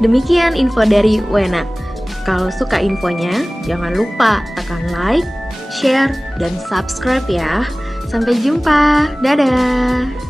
Demikian info dari Wena. Kalau suka infonya, jangan lupa tekan like, share, dan subscribe ya. Sampai jumpa. Dadah.